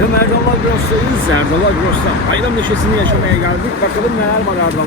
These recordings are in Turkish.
Ve Erdallar Gross'tayız. Erdallar Gross'ta bayram neşesini yaşamaya geldik. Bakalım neler var Erdal.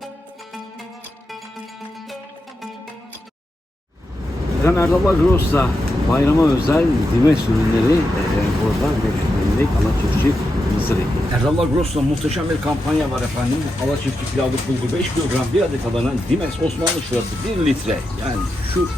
Efendim Erdallar Gross'ta bayrama özel dimes ürünleri e, burada mevcutlarındaki ana çiftçi mısır eki. Erdallar Gross'ta muhteşem bir kampanya var efendim. Ala çiftçi pilavlık bulgur 5 kilogram bir adet alana dimes Osmanlı şurası 1 litre. Yani şu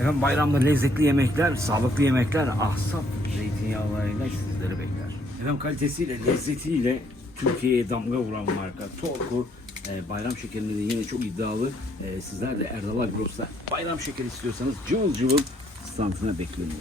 Efendim bayramda lezzetli yemekler, sağlıklı yemekler, ahsap zeytinyağlarıyla sizleri bekler. Efendim kalitesiyle, lezzetiyle Türkiye'ye damga vuran marka Torku e, bayram şekerinde de yine çok iddialı. E, sizler de Erdal Agros'ta bayram şekeri istiyorsanız cıvıl cıvıl standına bekliyoruz.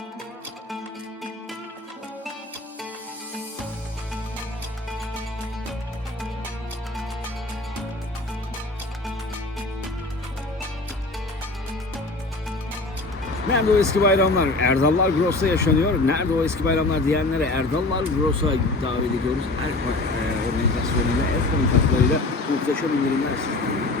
Nerede o eski bayramlar? Erdallar Gross'ta yaşanıyor. Nerede o eski bayramlar diyenlere Erdallar Gross'a davet ediyoruz. Her e, organizasyonuyla, el kontaklarıyla muhteşem indirimler sizlerle.